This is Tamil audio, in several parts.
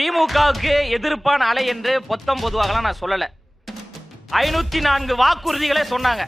திமுகவுக்கு எதிர்ப்பான அலை என்று பொத்தம் பொதுவாகலாம் நான் சொல்லல. ஐநூத்தி நான்கு வாக்குறுதிகளை சொன்னாங்க.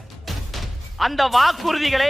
அந்த வாக்குறுதிகளை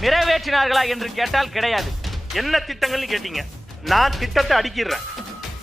நிறைவேற்றினார்களா என்று கேட்டால் கிடையாது. என்ன திட்டங்கள்னு கேட்டீங்க? நான் திட்டத்தை அடிக்கிறேன்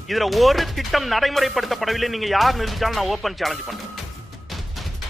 இதுல ஒரு திட்டம் நடைமுறைப்படுத்தப்படவில்லை. நீங்க யார் நிரூபிச்சாலும் நான் ஓபன் சேலஞ்ச் பண்றேன்.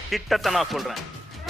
திட்டத்தை நான் சொல்றேன்.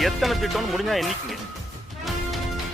எத்தனை திட்டம்னு முடிஞ்சா எண்ணிக்குங்க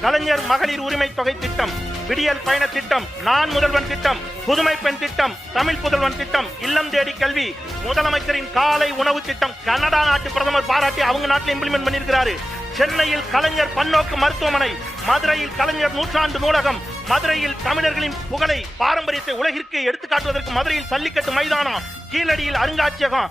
கலைஞர் மகளிர் உரிமை தொகை திட்டம் விடியல் பயண திட்டம் நான் முதல்வன் திட்டம் புதுமை பெண் திட்டம் தமிழ் புதல்வன் திட்டம் இல்லம் தேடி கல்வி முதலமைச்சரின் காலை உணவு திட்டம் கனடா நாட்டு பிரதமர் பாராட்டி அவங்க நாட்டில் இம்ப்ளிமெண்ட் பண்ணியிருக்கிறாரு. சென்னையில் கலைஞர் பன்னோக்கு மருத்துவமனை மதுரையில் கலைஞர் நூற்றாண்டு நூலகம் மதுரையில் தமிழர்களின் புகழை பாரம்பரியத்தை உலகிற்கு எடுத்துக்காட்டுவதற்கு மதுரையில் சல்லிக்கட்டு மைதானம் கீழடியில் அருங்காட்சியகம்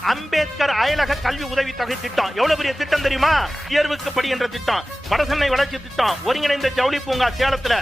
அம்பேத்கர் அயலக கல்வி உதவி தொகை திட்டம். எவ்வளவு பெரிய திட்டம் தெரியுமா? உயர்வுக்கு படி என்ற திட்டம். வடசென்னை வளர்ச்சி திட்டம். ஒருங்கிணைந்த ஜவுளி பூங்கா சேலத்துல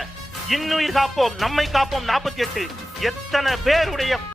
இன்னுயிர் காப்போம் நம்மை காப்போம் நாற்பத்தி எட்டு. எத்தனை பேருடைய